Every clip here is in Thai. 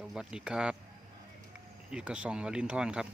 สวัสดีครับ อีกกระซองวลินทอนครับ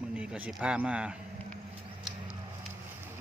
มือนี้ก็สิผ้ามา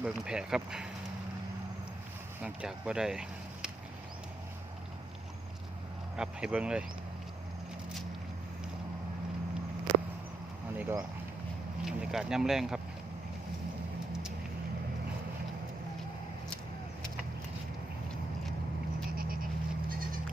เบิ่งแผลครับ หลังจากว่าได้ อัพให้เบิ่งเลย อันนี้ก็บรรยากาศย่ำแรงครับ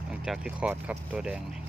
หลัง จากที่คอร์ดครับตัวแดงนี่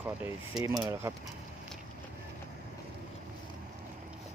คอร์ดได้ซีมือแล้วครับ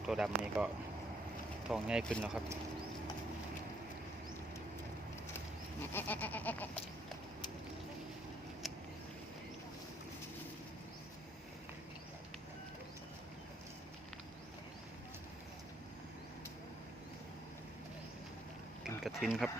ตัวดำนี่ก็ทองง่ายขึ้นแล้วครับกินกระทินครับ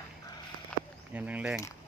ยำแรงๆ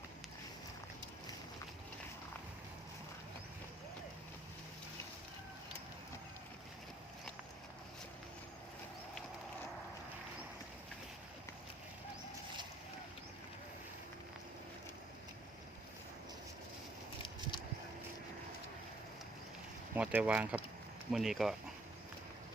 หัวแต่วางครับมือนี้ก็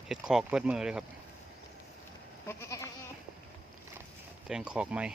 เฮ็ดคอกเปิดมือเลยครับ แต่งคอกใหม่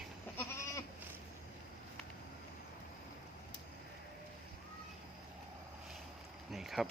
นี่ครับ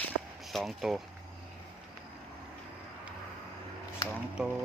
สองตัวสองตัว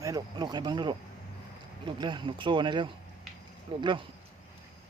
ให้ลูกลูกให้บังดูลูกลูกเร็วลูกโซ่หนะเร็วลูกเร็ว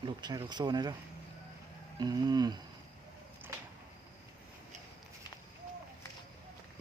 ลูกใช้ลูกโซ่นะเด้ออืม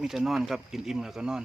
มีแต่นอนครับกินอิ่มแล้วก็นอน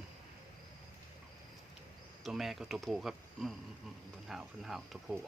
ตัวแม่ก็ตัวผู้ครับอืมอืมอืมเฟินหาวเฟินหาวตัวผู้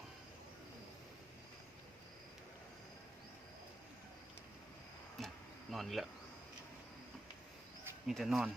นนอนนี่แหละมีแต่นอน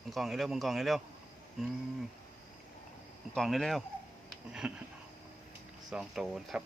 มึงกองให้เร็วมึงกองให้เร็วอืมมึงกองให้เร็ว สองโตนครับ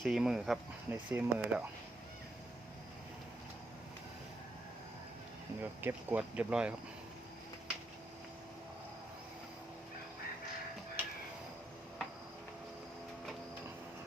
สี่มือครับในสี่มือแล้วนี่ก็เก็บกวดเรียบร้อยครับ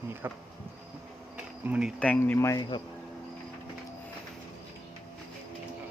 นี่ครับมือนีแต่งนี่ไม่ครับ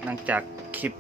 หลังจากคลิป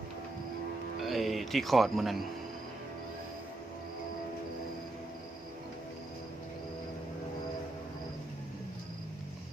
ไอ้ที่คอร์ดมือนั้น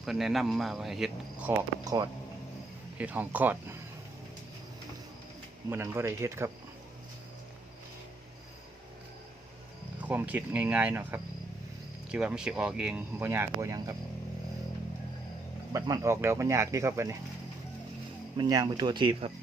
เพิ่นแนะนำมาว่าให้เฮ็ดคอกคอดเฮ็ดห้องคอดเมื้อนั้นบ่ได้เฮ็ดครับ ความคิดง่ายๆเนาะครับคิดว่ามันสิออกเองบ่ยากบ่ยังครับ บัดมันออกแล้วมันยากดิครับอันนี้ มันยางไปตัวทีครับ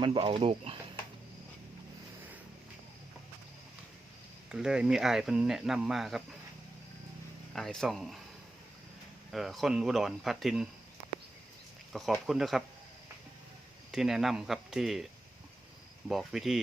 มันบ่เอาลูกก็เลยมีอายเพิ่นแนะนำมาครับอายส่อง เอ่อคนอุดรพัดทิน ก็ขอบคุณนะครับ ที่แนะนำครับที่บอกวิธี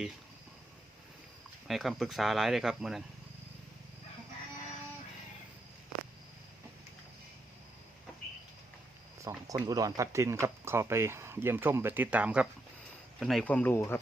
ให้คำปรึกษาหลายเลยครับเมื่อนั้นสองคนอุดรพัดทินครับขอไปเยี่ยมชมไปติดตามครับเป็นในความรู้ครับ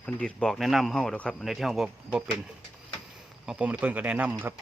เพิ่นดิดบอกแนะนำเฮาเด้อครับในที่เฮาบ่บ่เป็นของผมเพิ่นก็แนะนำครับ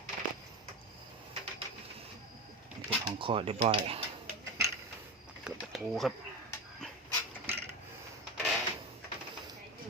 ของคอดเรียบร้อยเกับประตูครับ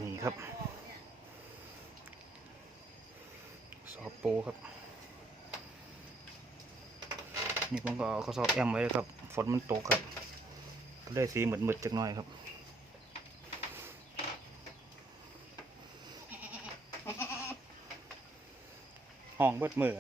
นี่ครับสอบปูครับ นี่ผมก็เอากระสอบแอมไว้เลยครับ ฝนมันตกครับก็ได้สีเหมือนมืดๆจักหน่อยครับห้องเบิดมือ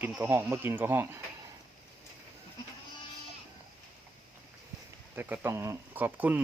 กินก็ห้องเมื่อกินก็ห้อง แต่ก็ต้องขอบคุณ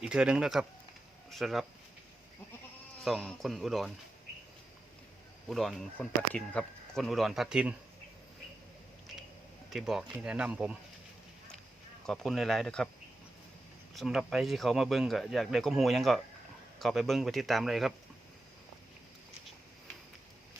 อีกเทือนึงนะครับสำหรับสองคนอุดร อุดรคนพัดทินครับ คนอุดรพัดทิน ที่บอกที่แนะนำผม ขอบคุณหลายๆนะครับสำหรับไปที่เขามาเบิ้งก็อยากได้ก้มหูยังก็เข้าไปเบิ้งไปติดตามเลยครับ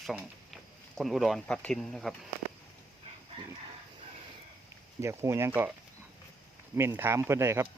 สองคนอุดรพัดทินนะครับ อยากหูยังก็ เม่นถามเพื่อนได้ครับ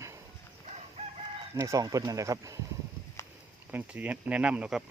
ในซองเพื่อนนั่นแหละครับ เพิ่อนสิแนะนำนะครับ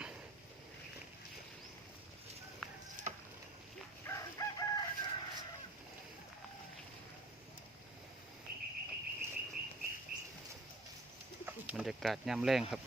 บรรยากาศยามแรงครับ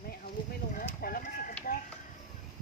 ไม่เอาลูกไม่ลงแล้วขอแล้วมันสกปรก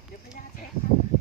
เดี๋ยวพญาแทะพระ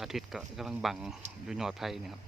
อาทิตย์ก็กำลังบังอยู่หยอดไผ่นี่ครับ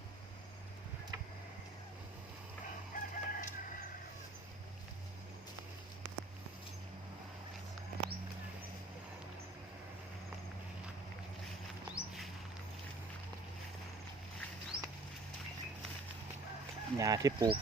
หญ้าที่ปลูก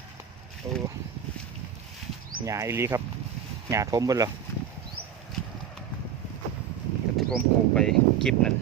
โอ้หญ้าอีลีครับหญ้าทมเบนเหรอ ผมปลูกไปกิบนั่น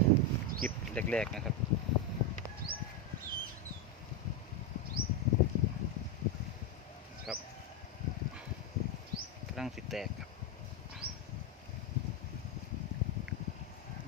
กิบแรกๆนะครับ ครับกำลังสิแตกครับ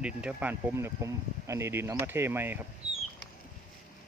ดินแถวบ้านผมเนี่ยผมอันนี้ดินเอามาเทใหม่ครับ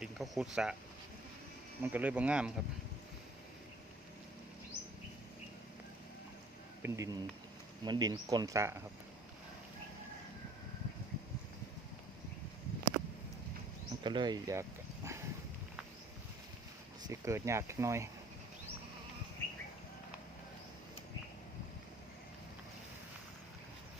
ดินเขาขุดสะ มันก็เลยบางงามครับ เป็นดินเหมือนดินกลนสะครับ มัน ก็เลยอยากสิเกิดยากหน่อย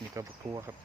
นี่ก็บทั่วครับ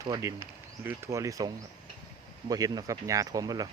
ทั่วดินหรือทั่วลิสงครับบ่เห็นหรอกครับหญ้าท่วมหมดแล้ว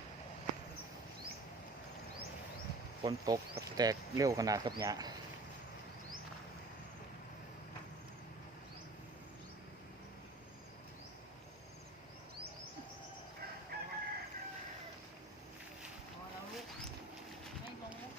ฝนตกแตกเร็วขนาดครับหญ้า พอแล้วลูกไม่ลงแล้ว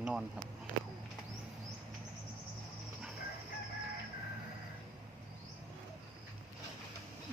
จะนอนครับ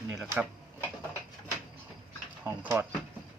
นี่แหละครับห้องคลอด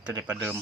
จะได้ประเดิม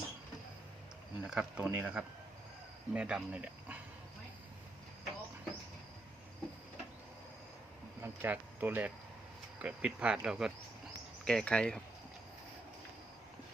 นี่นะครับ ตัวนี้แหละครับ แม่ดำนี่แหละหลังจากตัวแรกเกิดผิดพลาดเราก็แก้ไขครับ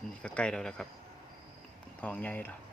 นี่ก็ใกล้แล้วแล้วครับห้องใหญ่แล้ว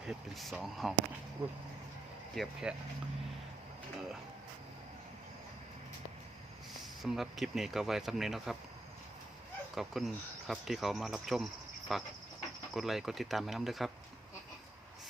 เพชรเป็นสองห้องอุ๊ยเก็บแพะเออสำหรับคลิปนี้ก็ไว้สำเนีนาะครับ ขอบคุณครับที่เขามารับชม ฝากกดไลค์กดติดตามให้น้ำด้วยครับ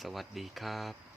สวัสดีครับ